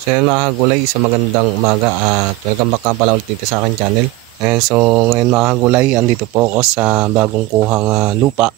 So yun mga kagulay, isang magandang umaga at welcome back pala ulit dito sa akin channel. Ayan, so ngayon mga kagulay, andito po ako sa bagong kuhang ah, lupa.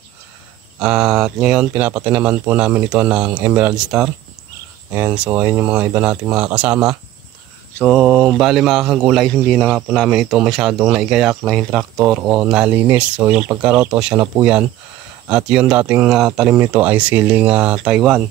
At ngayon pinapatay naman po namin ito ng Emerald Star. Ayan, so ayun yung mga iba nating mga kasama. So bali mga kagulay, hindi na nga po namin ito masyadong naigayak na traktor o nalinis. So yung pagkaroto, siya na po yan. At yung dating ah, tanim nito ay siling ah, Taiwan.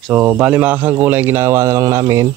So, bali mga kagulay, ginawa na lang namin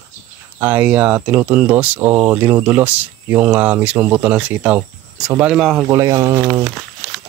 ay ah, tinutundos o dinudulos yung ah, mismong buto ng sitaw. So, bali mga kagulay, ang,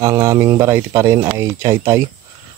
ang aming variety pa rin ay chai tai.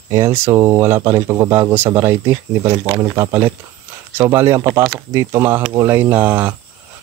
Ayan, so wala pa rin pagbabago sa variety. Hindi pa rin po kami nagpapalit. So, bali ang papasok dito mga kagulay na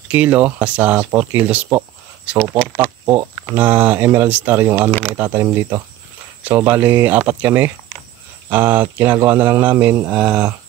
kilo sa 4 kilos po. So, 4 pack po na Emerald Star yung aming maitatanim dito. So, bali apat kami. At ginagawa na lang namin ah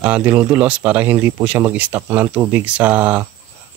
ah, dinudulos para hindi po siya mag-stock ng tubig sa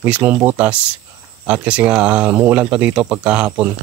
mismong butas at kasi nga ah, muulan pa dito pagkahapon.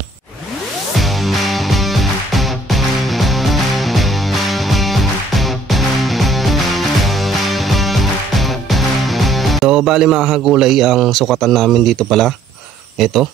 So bali mga kagulay ang sukatan namin dito pala. Ito.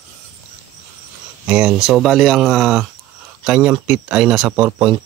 Ayan. So bali ang ah, kanyang pit ay nasa 4.5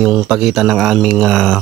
yung pagitan ng aming ah,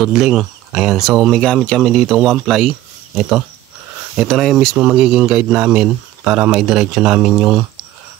tudling. Ayan, so may gamit kami dito one ply. Ito. Ito na yung mismo magiging guide namin para maidiretso namin yung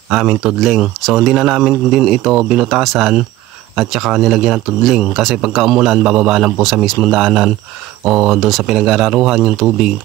aming tudling. So hindi na namin din ito binutasan at saka nilagyan ng tudling kasi pagka umulan bababa lang po sa mismong daanan o doon sa pinag-araruhan yung tubig.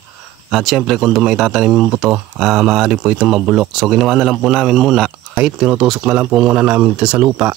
At syempre kung doon maitatanim yung buto, ah, maaari po itong mabulok. So ginawa na lang po namin muna kahit tinutusok na lang po muna namin dito sa lupa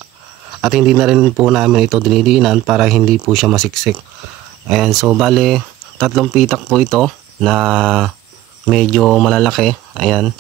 at hindi na rin po namin ito dinidinan para hindi po siya masiksik. Ayan, so bale, tatlong pitak po ito na medyo malalaki. Ayan.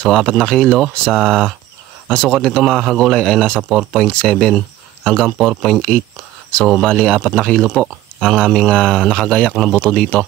So, apat na kilo sa ang sukat nito mga kagulay ay nasa 4.7 hanggang 4.8. So, bali, apat na kilo po ang aming ah, nakagayak na buto dito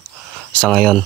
sa ngayon.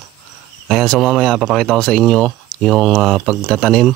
Ayan, so mamaya papakita ko sa inyo yung ah, pagtatanim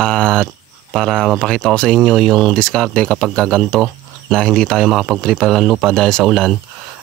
at para mapakita ko sa inyo yung diskarte kapag gaganto na hindi tayo makapag-prepare ng lupa dahil sa ulan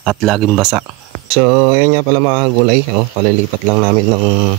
at laging basa. So, ayan nga pala mga gulay. Oh, palilipat lang namin ng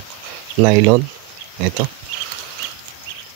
nylon. Ito.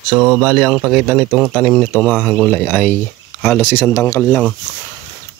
So, bali ang pagitan nitong tanim nito mga gulay ay halos isang dangkal lang.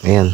Ayan.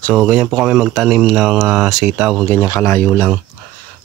So, ganyan po kami magtanim ng ah, sitaw. Ganyan kalayo lang.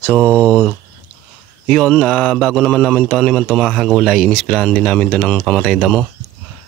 So, yun, ah, bago naman namin ito naman ito mga inispirahan din namin ito ng pamatay damo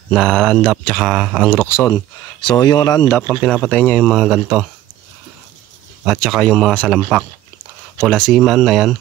na randap tsaka ang roxon. So yung randap ang pinapatay niya yung mga ganto. At tsaka yung mga salampak. Kulasiman na yan.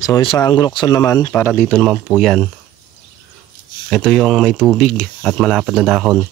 So sa ang roxon naman para dito naman po yan. Ito yung may tubig at malapad na dahon.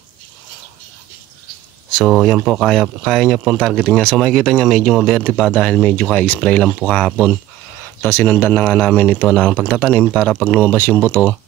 So yan po kaya kaya niya pong targeting niya. So makikita niya medyo maberde pa dahil medyo kaya spray lang po kahapon. Tapos sinundan na nga namin ito ng pagtatanim para pag lumabas yung buto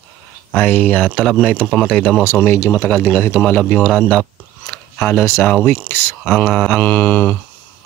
ay ah, talab na itong pamatay damo. So medyo matagal din kasi tumalab yung roundup. Halos ah, weeks ang ah, ang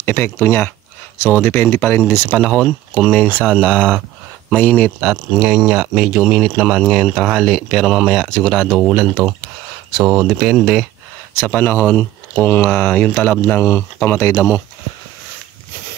epekto niya. So depende pa rin din sa panahon kung minsan na mainit at ngayon niya medyo uminit naman ngayon tanghali pero mamaya sigurado ulan to. So depende sa panahon kung ah, yung talab ng pamatay damo.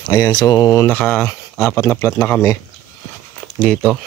Ayan so naka apat na plat na kami dito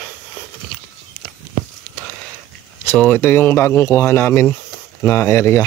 So ito yung bagong kuha namin na area.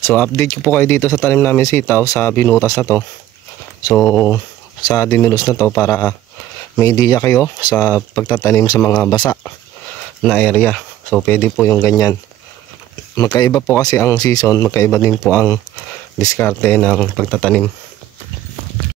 So update ko po kayo dito sa tanim namin sitaw sa binutas na to. So sa dinulos na to para may idea kayo sa pagtatanim sa mga basa na area. So pwede po yung ganyan. Magkaiba po kasi ang season, magkaiba din po ang diskarte ng pagtatanim.